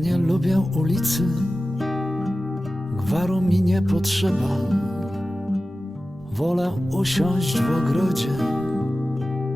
Nie lubię ulicy, gwaru mi nie potrzeba. Wolę usiąść w ogrodzie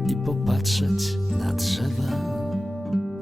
i popatrzeć na drzewa.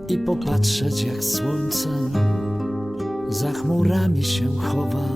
I popatrzeć jak słońce za chmurami się chowa.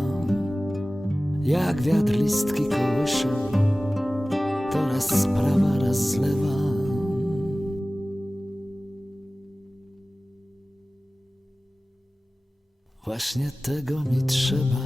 Jak wiatr listki kołysze, to raz sprawa, raz zlewa. Właśnie tego mi trzeba.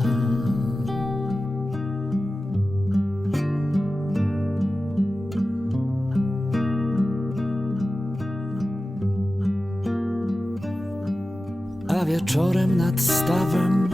A wieczorem nad stawem,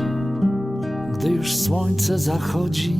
gdy już słońce zachodzi,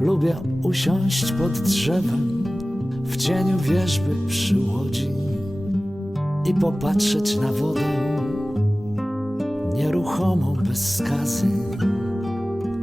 lubię usiąść pod drzewem w cieniu wierzby przy łodzi i popatrzeć na wodę nieruchomą bez skazy,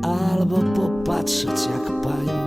albo popatrzeć jak pają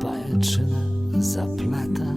pajęczynę zaplata.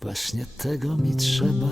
Właśnie tego mi trzeba.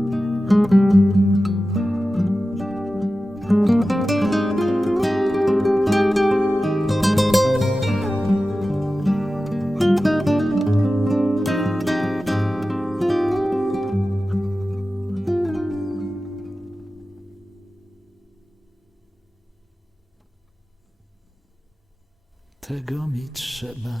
Tego mi trzeba.